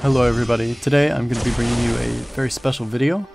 Hello everybody, today I'm going to be bringing you a very special video.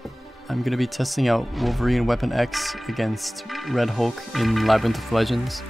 I'm going to be testing out Wolverine Weapon X against Red Hulk in Labyrinth of Legends.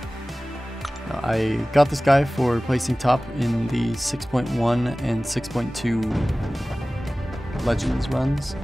I got this guy for placing top in the 6.1 and 6.2 Legends runs.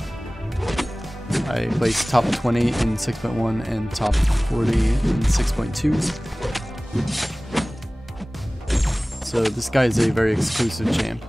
I placed top 20 in 6.1 and top 40 in 6.2. So this guy is a very exclusive champ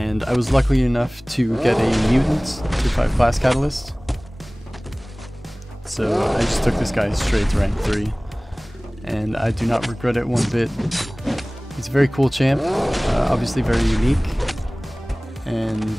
and I was lucky enough to get a mutant to 5 class catalyst. So I just took this guy straight to rank 3, and I do not regret it one bit. He's a very cool champ, uh, obviously very unique, and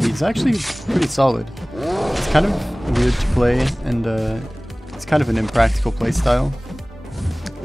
he's actually pretty solid. It's kind of weird to play, and uh, it's kind of an impractical playstyle,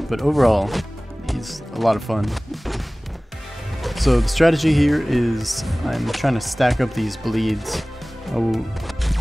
but overall, he's a lot of fun. So the strategy here is I'm trying to stack up these bleeds.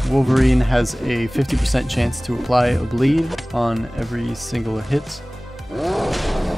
Wolverine has a 50% chance to apply a bleed on every single hit.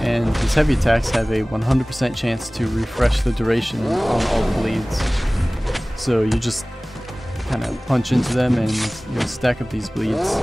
And his heavy attacks have a 100% chance to refresh the duration on all the bleeds. So you just kind of punch into them and you'll stack up these bleeds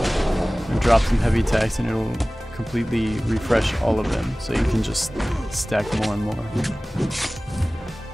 and drop some heavy attacks and it'll completely refresh all of them. So you can just stack more and more.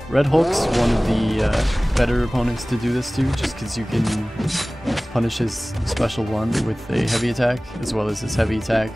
Red Hulk's one of the uh, better opponents to do this to, just because you can punish his special one with a heavy attack, as well as his heavy attack.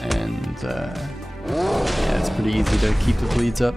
And uh, yeah, it's pretty easy to keep the bleeds up.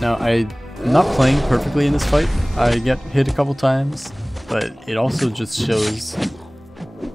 Now, I'm not playing perfectly in this fight. I get hit a couple times, but it also just shows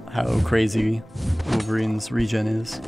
how crazy Wolverine's regen is.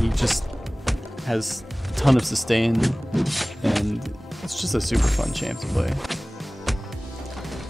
He just has a ton of sustain, and it's just a super fun champ to play.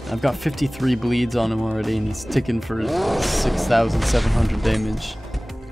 I've got 53 bleeds on him already, and he's ticking for 6,700 damage,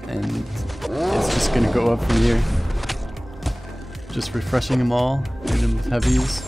and it's just gonna go up from here. Just refreshing them all, hitting them with heavies.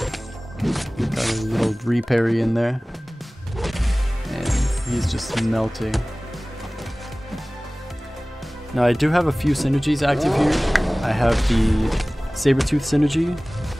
Got a little reparry in there, and he's just melting. Now I do have a few synergies active here, I have the Sabretooth synergy,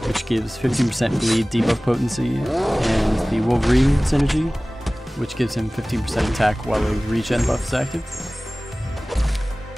which gives 15% bleed debuff potency, and the Wolverine synergy, which gives him 15% attack while a regen buff is active.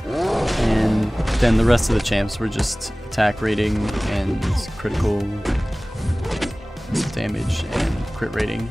And then the rest of the champs were just attack rating and critical damage and crit rating.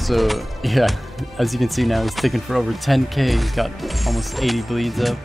So yeah, as you can see now he's ticking for over 10k, he's got almost 80 bleeds up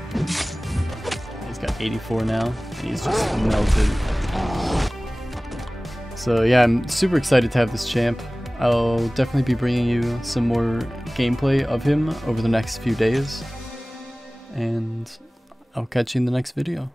84 now, and he's just melted. So yeah, I'm super excited to have this champ. I'll definitely be bringing you some more gameplay of him over the next few days. And I'll catch you in the next video.